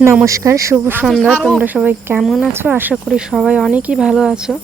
নমস্কার শুভ সন্ধ্যা। তোমরা সবাই কেমন আছো? আশা করি সবাই অনেকই ভালো আছো।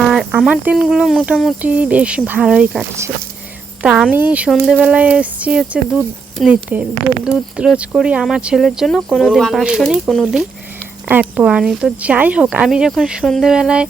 আর আমার দিনগুলো মোটামুটি বেশ ভালোই কাটছে। তা আমি সন্ধেবেলায় এসেছি হচ্ছে দুধ নিতে। দুধ রোজ করি আমার ছেলের জন্য কোনো দিন পাঁচশো নিই কোনো দিন এক পোয়া নিই তো যাই হোক আমি যখন সন্ধেবেলায়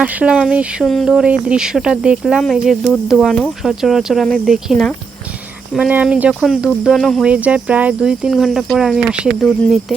আসলাম আমি সুন্দর এই দৃশ্যটা দেখলাম এই যে দুধ দোয়ানো সচরাচর আমি দেখি না। মানে আমি যখন দুধ দোয়ানো হয়ে যায় প্রায় দুই তিন ঘণ্টা পর আমি আসি দুধ নিতে,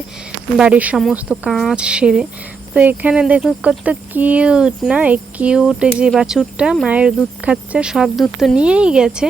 বাড়ির সমস্ত কাজ সেরে। তো এখানে দেখো কত কিউট, না? এই কিউট এই যে বাছুরটা, মায়ের দুধ খাচ্ছে, সব দুধ তো নিয়েই গেছে।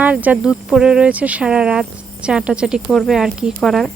আর যা দুধ পড়ে রয়েছে, সারা রাত চাটাচাটি করবে আর কি করার?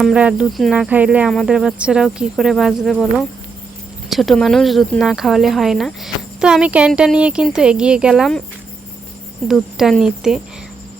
আমরা দুধ না খাইলে আমাদের বাচ্চারাও কি করে বাঁচবে বলো? ছোট মানুষ দুধ না খাওয়ালে হয় না। তো আমি ক্যানটা নিয়ে কিন্তু এগিয়ে গেলাম দুধটা নিতে।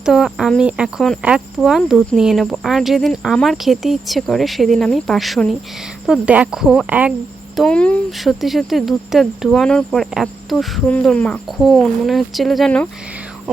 তো আমি এখন এক পোয়া দুধ নিয়ে নেব। আর যেদিন আমার খেতে ইচ্ছে করে সেদিন আমি পাঁচশো নিই। তো দেখো, একদম সত্যি সত্যি দুধটা দোয়ানোর পর এত সুন্দর মাখন, মনে হচ্ছিল যেন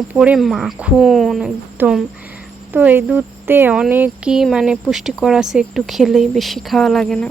ওপরে মাখন একদম। তো এই দুধতে অনেকই মানে পুষ্টিকর আছে, একটু খেলেই বেশি খাওয়া লাগে না।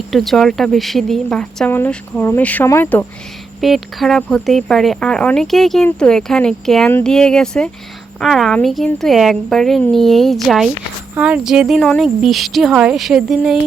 একটু জলটা বেশি দিই। বাচ্চা মানুষ, গরমের সময় তো পেট খারাপ হতেই পারে। আর অনেকেই কিন্তু এখানে ক্যান দিয়ে গেছে। আর আমি কিন্তু একবারে নিয়েই যাই। আর যেদিন অনেক বৃষ্টি হয়, সেদিন এই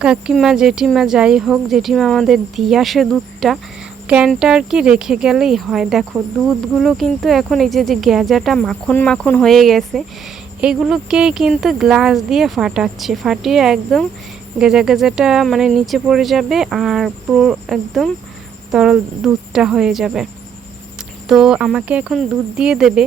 কাকিমা, জেঠিমা যাই হোক, জেঠিমা আমাদের দিয়ে আসে দুধটা। ক্যানটা আর কি রেখে গেলেই হয়। দেখো, দুধগুলো কিন্তু এখন এই যে যে গ্যাজাটা মাখন মাখন হয়ে গেছে, এগুলোকেই কিন্তু গ্লাস দিয়ে ফাটাচ্ছে। ফাটিয়ে একদম গেজা গেজাটা মানে নিচে পড়ে যাবে আর পুরো একদম তরল দুধটা হয়ে যাবে। তো আমাকে এখন দুধ দিয়ে দেবে।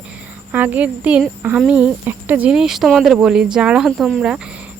আগের দিন আমি একটা জিনিস তোমাদের বলি, যারা তোমরা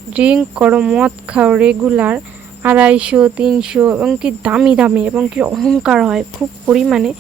ড্রিঙ্ক করো, মদ খাও রেগুলার আড়াইশো, তিনশো এবং কি দামি দামি এবং কি অহংকার হয়, খুব পরিমাণে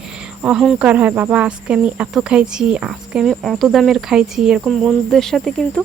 অহংকার হয়, বাবা, আজকে আমি এত খাইছি, আজকে আমি অত দামের খাইছি। এরকম বন্ধুদের সাথে কিন্তু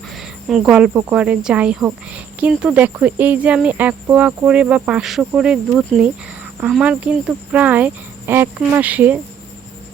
গল্প করে, যাই হোক। কিন্তু দেখো, এই যে আমি এক পোয়া করে বা পাঁচশো করে দুধ নিই, আমার কিন্তু প্রায় এক মাসে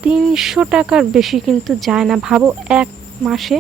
তিনশো টাকার বেশি কিন্তু যায় না। ভাবো, এক মাসে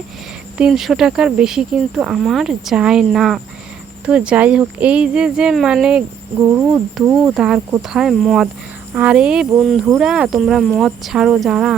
তিনশো টাকার বেশি কিন্তু আমার যায় না। তো যাই হোক, এই যে যে মানে গরু, দুধ আর কোথায় মদ? আরে বন্ধুরা, তোমরা মদ ছাড়ো, যারা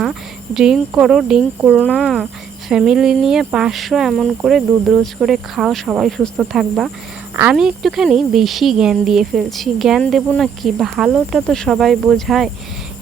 ড্রিঙ্ক করো ড্রিঙ্ক করো না। ফ্যামিলি নিয়ে পাঁচশো এমন করে দুধ রোজ করে খাও, সবাই সুস্থ থাকবা। আমি একটুখানি বেশি জ্ঞান দিয়ে ফেলছি। জ্ঞান দেবো না কি? ভালোটা তো সবাই বোঝায়।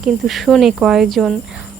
কিন্তু শোনে কয়জন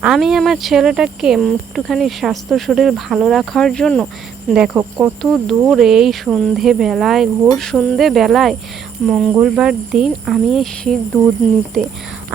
আমি আমার ছেলেটাকে একটুখানি স্বাস্থ্য শরীর ভালো রাখার জন্য, দেখো কত দূর এই সন্ধে বেলায় ঘোর সন্ধে বেলায় মঙ্গলবার দিন আমি এসে দুধ নিতে।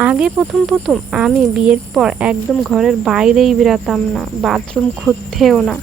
আগে প্রথম প্রথম আমি বিয়ের পর একদম ঘরের বাইরেই বেরাতাম না, বাথরুম খুঁজতেও না।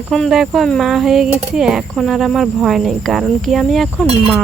এখন দেখো মা হয়ে গেছি, এখন আর আমার ভয় নেই, কারণ কি আমি এখন মা।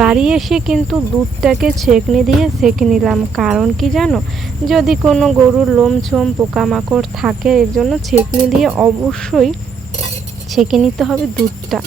বাড়ি এসে কিন্তু দুধটাকে ছেঁকনি দিয়ে ছেঁকে নিলাম, কারণ কি জানো? যদি কোনো গরুর লোমছোম পোকামাকড় থাকে, এর জন্য ছেঁকনি দিয়ে অবশ্যই ছেঁকে নিতে হবে দুধটা।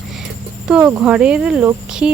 তো ঘরের লক্ষ্মী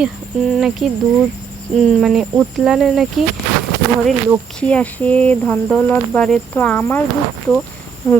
নাকি দুধ মানে উতলালে নাকি ঘরে লক্ষ্মী আসে ধন দৌলত বাড়ে, তো আমার দুধ তো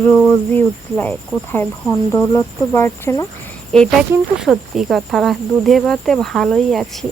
রোজই উতলায়। কোথায় ধন দৌলত তো বাড়ছে না? এটা কিন্তু সত্যি কথা। দুধে ভাতে ভালোই আছি।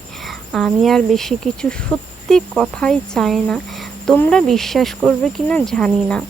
আমি আর বেশি কিছু সত্যি কথাই চায় না। তোমরা বিশ্বাস করবে কি না জানি না।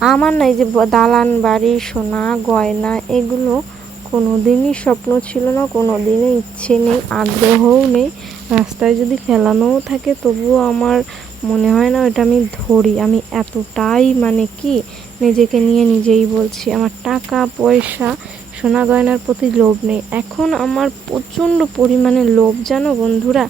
আমার না যে দালান বাড়ি, সোনা, গয়না, এগুলো কোনো দিনই স্বপ্ন ছিল না কোনো দিনই ইচ্ছে নেই, আগ্রহও নেই। রাস্তায় যদি খেলানোও থাকে, তবুও আমার মনে হয় না ওটা আমি ধরি। আমি এতটাই মানে কি নিজেকে নিয়ে নিজেই বলছি, আমার টাকা, পয়সা, সোনা, গয়নার প্রতি লোভ নেই। এখন আমার প্রচণ্ড পরিমাণে লোভ, জানো বন্ধুরা?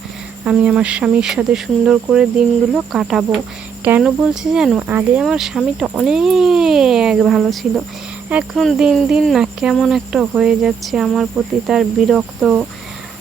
আমি আমার স্বামীর সাথে সুন্দর করে দিনগুলো কাটাবো। কেন বলছি জানো আগে আমার স্বামীটা অনেক ভালো ছিল। এখন দিন দিন না কেমন একটা হয়ে যাচ্ছে, আমার প্রতি তার বিরক্ত।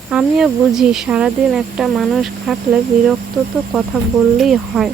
আমিও বুঝি সারাদিন একটা মানুষ খাটলে বিরক্ত তো কথা বললেই হয়।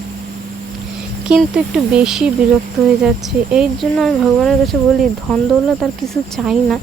কিন্তু একটু বেশি বিরক্ত হয়ে যাচ্ছে। এই জন্য আমি ভগবানের কাছে বলি, ধন দৌলত আর কিছু চাই না।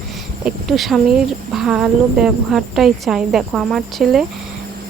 একটু স্বামীর ভালো ব্যবহারটাই চাই। দেখো, আমার ছেলে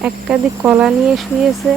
এক কলা নিয়ে শুয়েছে,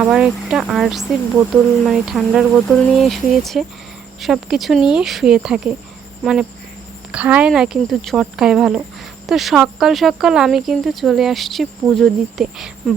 আবার একটা আরসির বোতল মানে ঠান্ডার বোতল নিয়ে শুয়েছে সব কিছু নিয়ে শুয়ে থাকে। মানে খায় না, কিন্তু চটকায় ভালো। তো সকাল সকাল আমি কিন্তু চলে আসছি পুজো দিতে।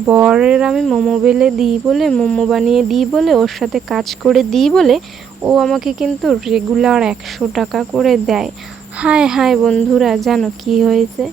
বরের আমি মোমো বেলে দিই বলে, মোমো বানিয়ে দিই বলে, ওর সাথে কাজ করে দিই বলে, ও আমাকে কিন্তু রেগুলার একশো টাকা করে দেয়। হায় হায় বন্ধুরা, জানো কি হয়েছে?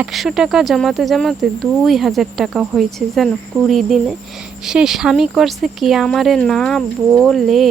একশো টাকা জমাতে জমাতে দুই হাজার টাকা হয়েছে, জানো কুড়ি দিনে। সেই স্বামী করছে কি আমারে না বলে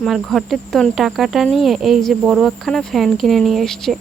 আমার ঘটের তন টাকাটা নিয়ে এই যে বড় একখানা ফ্যান কিনে নিয়ে এসছে।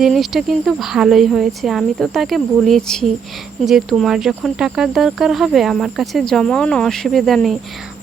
জিনিসটা কিন্তু ভালোই হয়েছে, আমি তো তাকে বলেছি যে তোমার যখন টাকার দরকার হবে আমার কাছে জমাও না, অসুবিধা নেই।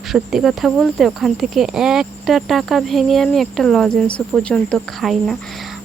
সত্যি কথা বলতে ওখান থেকে একটা টাকা ভেঙে আমি একটা লজেন্সও পর্যন্ত খাই না।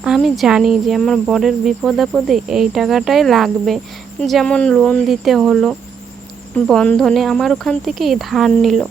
আমি জানি যে আমার বরের বিপদ আপদে এই টাকাটাই লাগবে। যেমন লোন দিতে হলো, বন্ধনে আমার ওখান থেকেই ধার নিল।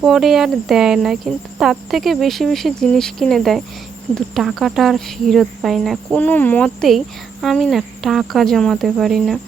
পরে আর দেয় না, কিন্তু তার থেকে বেশি বেশি জিনিস কিনে দেয়। কিন্তু টাকাটা আর ফেরত পাই না। কোনো মতেই আমি না টাকা জমাতে পারি না।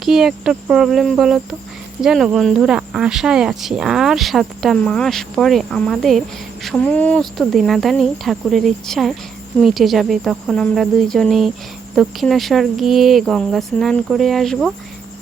কি একটা প্রবলেম বলো তো জানো বন্ধুরা, আশায় আছি আর সাতটা মাস পরে আমাদের সমস্ত দেনাদানি ঠাকুরের ইচ্ছায় মিটে যাবে, তখন আমরা দুইজনে দক্ষিণেশ্বর গিয়ে গঙ্গা স্নান করে আসব।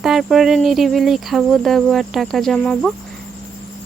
তারপরে নিরিবিলি খাব দাবো আর টাকা জমাবো।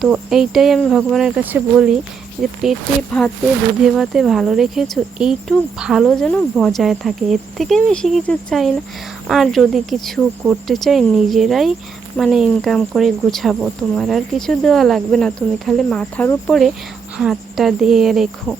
তো এইটাই আমি ভগবানের কাছে বলি যে, পেটে ভাতে, দুধে ভাতে ভালো রেখেছো, এইটুক ভালো যেন বজায় থাকে। এর থেকে বেশি কিছু চাই না। আর যদি কিছু করতে চাই, নিজেরাই মানে ইনকাম করে গুছাবো। তোমার আর কিছু দেওয়া লাগবে না। তুমি খালি মাথার উপরে হাতটা দিয়ে রেখো।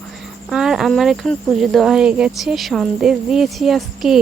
আর আমার এখন পুজো দেওয়া হয়ে গেছে, সন্দেশ দিয়েছি আজকে।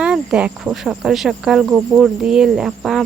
আর দেখো সকাল সকাল গোবর দিয়ে লেপা